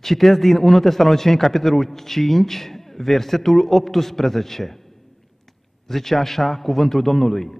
Citesc din 1 Tesaloniceni, capitolul 5, versetul 18. Zice așa cuvântul Domnului.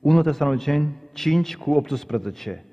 1 Tesaloniceni 5 cu 18.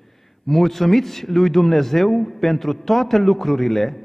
Mulțumiți lui Dumnezeu pentru toate lucrurile,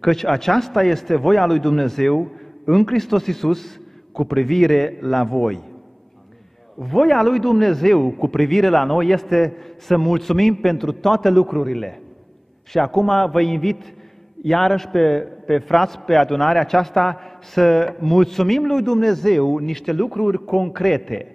căci aceasta este voia lui Dumnezeu în Hristos Iisus cu privire la voi. Voia lui Dumnezeu cu privire la noi este să mulțumim pentru toate lucrurile. Și acum vă invit iarăși pe, pe frați pe adunarea aceasta să mulțumim lui Dumnezeu niște lucruri concrete.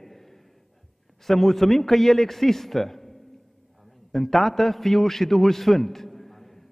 Să mulțumim că El există în Tată, Fiul și Duhul Sfânt.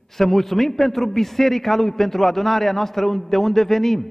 Să mulțumim pentru biserica Lui, pentru adunarea noastră de unde venim.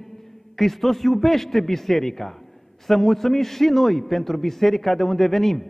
Hristos iubește biserica. Să mulțumim și noi pentru biserica de unde venim.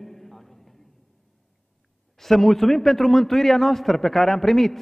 Să mulțumim pentru mântuirea noastră pe care am primit.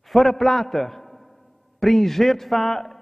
Fără plată, prin jertfa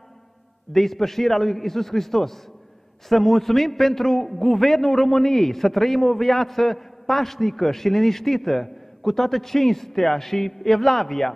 de ispășire a lui Isus Hristos. Să mulțumim pentru guvernul României, să trăim o viață pașnică și liniștită, cu toată cinstea și evlavia.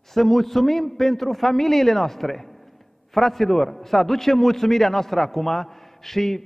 Să mulțumim pentru familiile noastre. Fraților, să aducem mulțumirea noastră acum și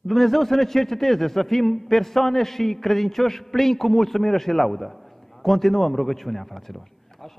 Dumnezeu să ne cerceteze, să fim persoane și credincioși plini cu mulțumire și laudă. Continuăm rugăciunea, fraților. Aș